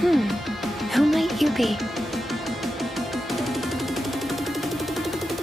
Hmm. Who might you be?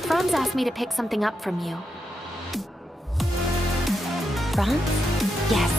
Franz asked me to pick something up from you. Franz? Yes,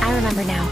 I remember now.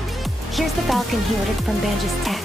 Here's the Falcon he ordered from Banges Tech.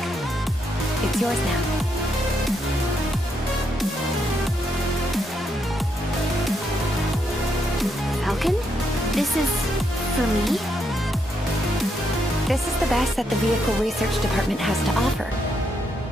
It's yours now. Falcon? This is... for me? This is the best that the Vehicle Research Department has to offer.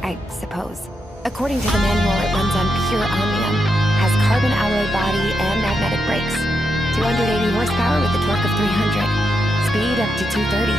I suppose. According to the manual, it runs on pure omnium, has carbon alloy body and magnetic brakes. 280 horsepower with a torque of 300. Speed up to 230.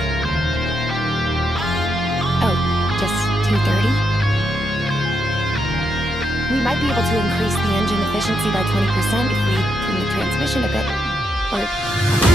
Oh, just 230? We might be able to increase the engine efficiency by 20% if we tune the transmission a bit. Or...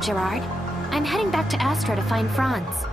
Gerard. I'm heading back to Astra to find Franz.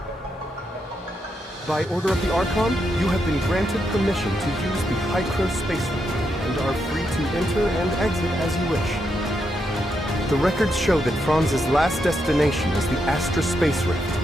By order of the Archon, you have been granted permission to use the Hycro space route and are free to enter and exit as you wish. The records show that Franz's last destination is the Astra space rift.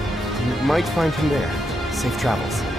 You might find him there. Safe travels.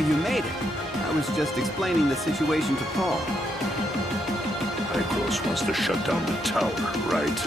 You made it. I was just explaining the situation to Paul. Hykros wants to shut down the tower, right?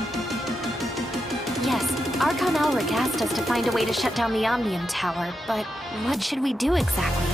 Yes, Archon Elric asked us to find a way to shut down the Omnium Tower, but what should we do exactly?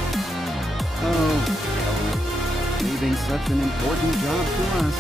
Oh, hell. leaving such an important job to us.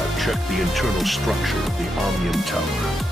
I've checked the internal structure of the Omnium Tower.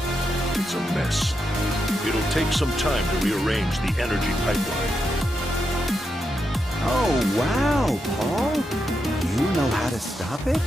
It's a mess. It'll take some time to rearrange the energy pipeline. Oh, wow, Paul. You know how to stop it?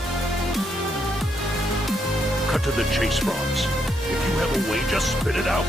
Cut to the chase, Franz. If you have a way, just spit it out.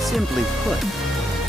Simply put,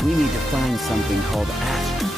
we need to find something called Astrum.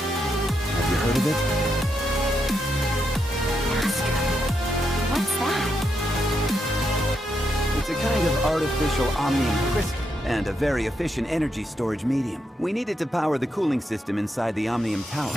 Have you heard of it? It's a kind of artificial omnium crystal and a very efficient energy storage medium. We need it to power the cooling system inside the Omnium Tower.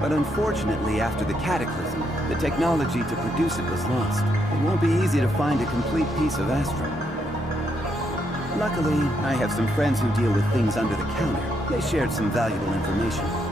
But unfortunately, after the Cataclysm, the technology to produce it was lost. It won't be easy to find a complete piece of Astrum. Luckily, I have some friends who deal with things under the counter. They shared some valuable information.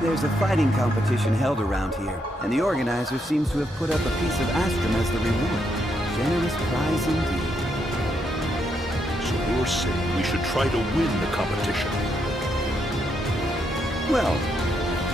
There's a fighting competition held around here, and the organizer seems to have put up a piece of Astrum as the reward. Generous prize indeed. So you're saying we should try to win the competition? Well,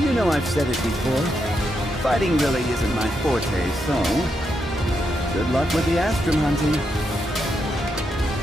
you know I've said it before. Fighting really isn't my forte, so... Good luck with the Astrum hunting.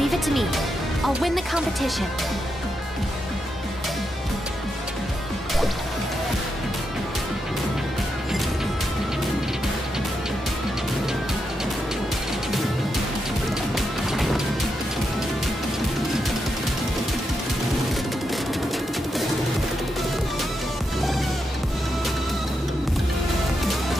Leave it to me. I'll win the competition.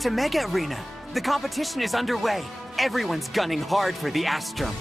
To Mega Arena. The competition is underway. Everyone's gunning hard for the Astrum.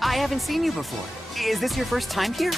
I haven't seen you before. Is this your first time here?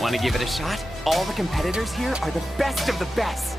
Want to give it a shot? All the competitors here are the best of the best.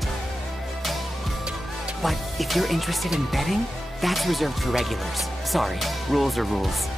But if you're interested in betting, that's reserved for regulars. Sorry, rules are rules.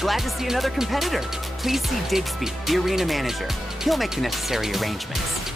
Glad to see another competitor. Please see Digsby, the arena manager. He'll make the necessary arrangements.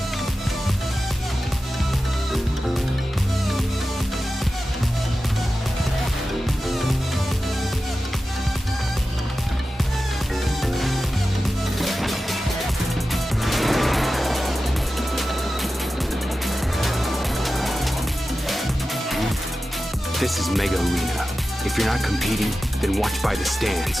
This is Mega Arena. If you're not competing, then watch by the stands.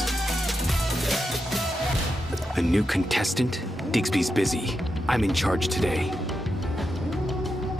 A new contestant? Digsby's busy. I'm in charge today.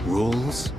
Rules?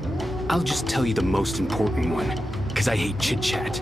I'll just tell you the most important one, because I hate chit-chat.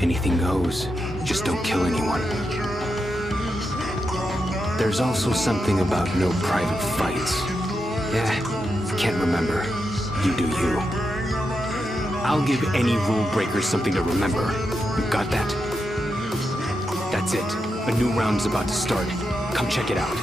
Anything goes. Just don't kill anyone. There's also something about no private fights. Yeah, can't remember. You do you. I'll give any rule breakers something to remember. You got that? That's it. A new round's about to start. Come check it out.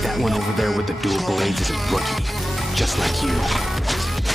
That one over there with the dual blades is a rookie, just like you.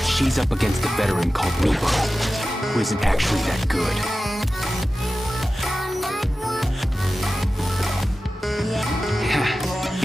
She's up against a veteran called Nepo, who isn't actually that good.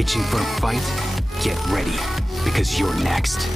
Itching for a fight? Get ready, because you're next.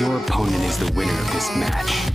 Your opponent is the winner of this match,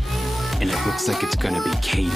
and it looks like it's gonna be Katie.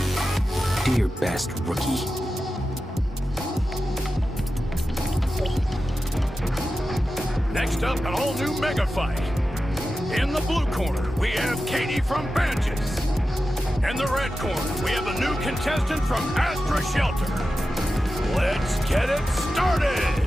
Do your best, rookie. Next up, an all-new mega fight. In the blue corner, we have Katie from Banges. In the red corner, we have a new contestant from Astra Shelter. Let's get it started!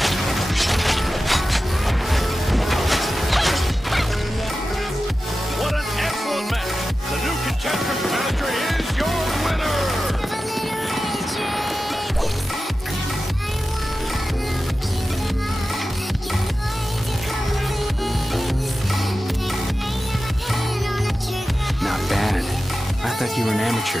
I thought you were an amateur.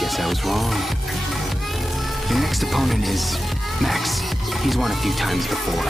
Guess I was wrong. Your next opponent is Max. He's won a few times before.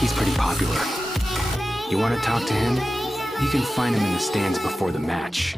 He's pretty popular. You want to talk to him? You can find him in the stands before the match.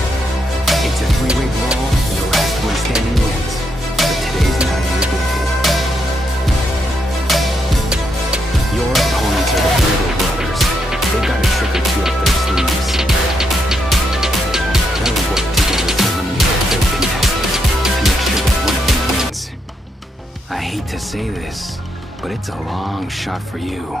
It's a long shot for you.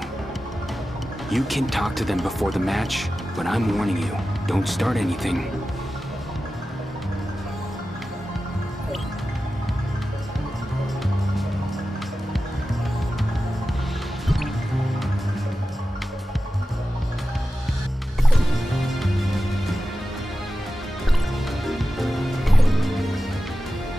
You can talk to them before the match, but I'm warning you, don't start anything.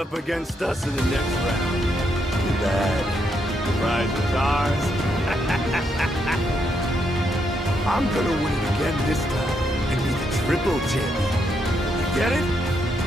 Up against us in the next round. Too bad. The prize is ours. I'm gonna win it again this time and be the triple champion. You get it?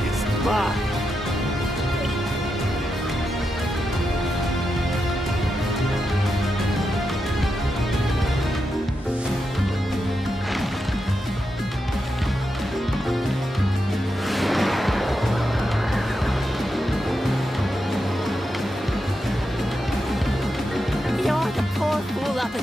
It's mine.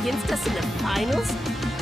Against us in the finals?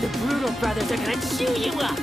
The Brutal Brothers are gonna chew you up!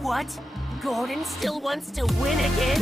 What? Gordon still wants to win again?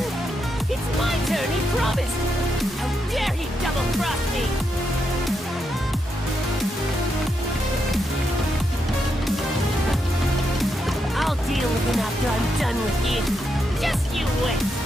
It's my turn, he promised! How dare he double-cross me! I'll deal with him after I'm done with you. Just you wait!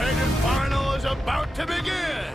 Anticipated final is about to begin.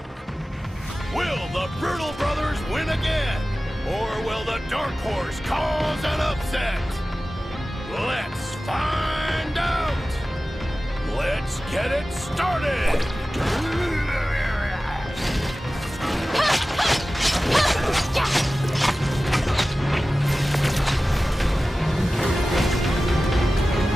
Will the Brutal Brothers win again? Or will the Dark Horse cause an upset? Let's find out. Let's get it started.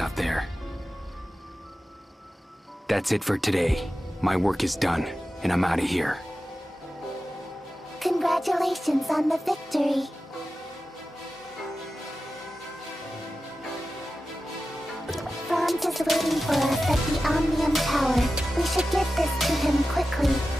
Out there. That's it for today. My work is done, and I'm out of here. Congratulations on the victory. Franz is waiting for us at the Omnium Tower. We should get this to him quickly.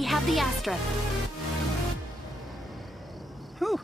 We have the Astrum. Whew,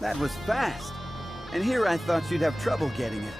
that was fast. And here I thought you'd have trouble getting it.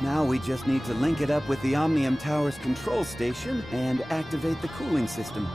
Now we just need to link it up with the Omnium Tower's control station and activate the cooling system.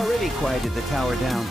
Already quieted the tower down.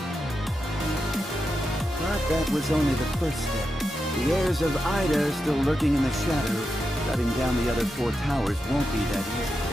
But that was only the first step. The heirs of Aida are still lurking in the shadows. Shutting down the other four towers won't be that easy.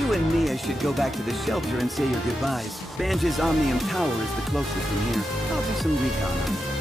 You and Mia should go back to the shelter and say your goodbyes. Banja's Omnium Tower is the closest from here. I'll do some recon on it.